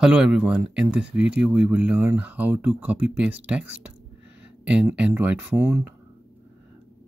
Hello everyone, in this video we will learn how to copy paste text in Android phone.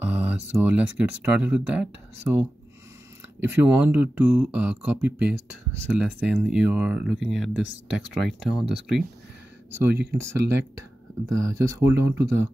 Uh, so let's get started with that. So if you want to do uh, copy paste, so let's say you're looking at this text right now on the screen. So you can select the, just hold on to the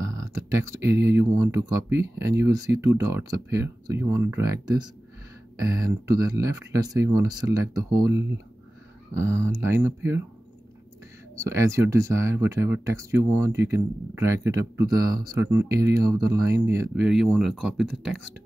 uh, the text area you want to copy and you will see two dots up here. So you want to drag this and to the left, let's say you want to select the whole uh, line up here. So as your desire whatever text you want you can drag it up to the certain area of the line where you want to copy the text.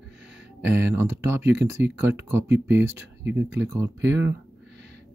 And on the top you can see cut copy paste. You can click on here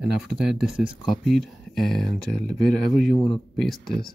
and after that this is copied. And uh, wherever you want to paste this.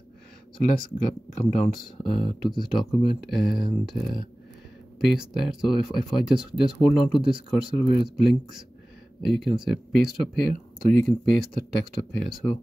So let's come down uh, to this document and uh, paste that. So if, if i just just hold on to this cursor where it blinks you can say paste up here so you can paste the text up here. So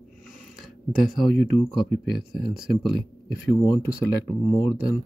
that's how you do copy paste. And simply if you want to select more than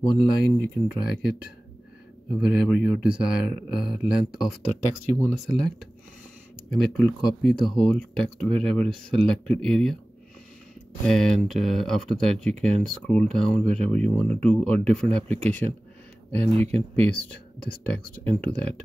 one line you can drag it wherever your desired uh, length of the text you want to select. And it will copy the whole text wherever is selected area. And uh, after that you can scroll down wherever you want to do or different application. And you can paste this text into that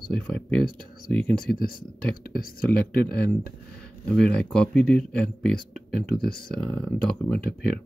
so if I paste so you can see this text is selected and where I copied it and paste into this uh, document up here.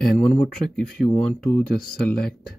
And one more trick if you want to just select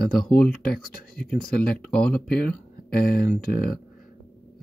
uh, the whole text you can select all up here and uh,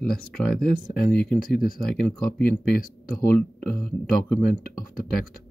let's try this. And you can see this I can copy and paste the whole uh, document of the text.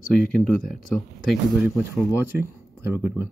So you can do that. So thank you very much for watching. Have a good one